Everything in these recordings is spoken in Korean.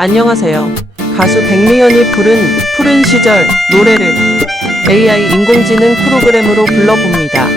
안녕하세요. 가수 백미연이 부른 푸른 시절 노래를 AI 인공지능 프로그램으로 불러봅니다.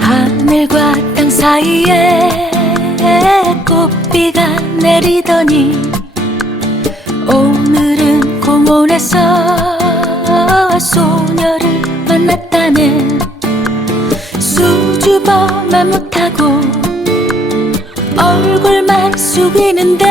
하늘과 땅 사이에 꽃비가 내리더니 오늘은 공원에서 소녀를 만났다네. 수줍어만 못하고 얼굴만 숙이는데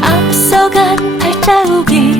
앞서간 발자국이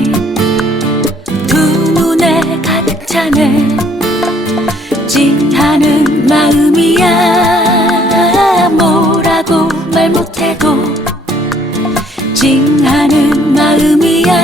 마음이야.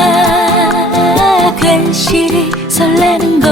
괜시리 설레는 것.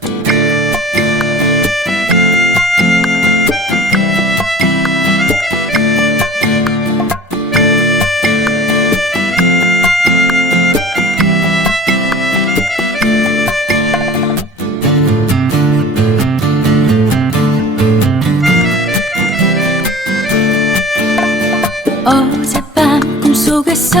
어젯밤 꿈속에서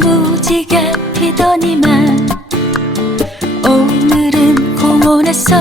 무지개 피더니만 오늘은 공원에서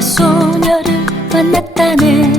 소녀를 만났다네.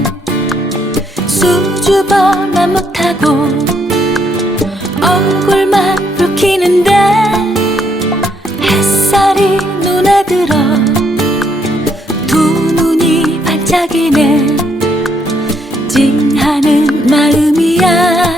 수줍어만 못하고 얼굴만 붉히는데 햇살이 눈에 들어 두 눈이 반짝이네 마음이야.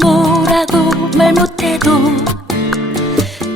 뭐라고 말 못해도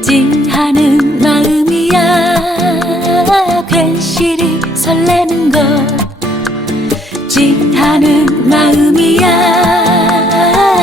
찡하는 마음이야. 괜시리 설레는 것. 찡하는 마음이야.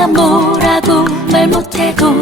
뭐라고 말 못해도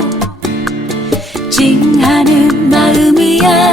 찡하는 마음이야.